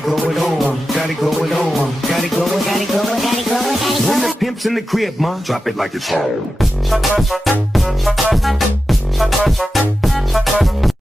got it going on, got it going on, got it going, got it going, got it going, got it going. When the pimp's in the crib, ma, drop it like it's home.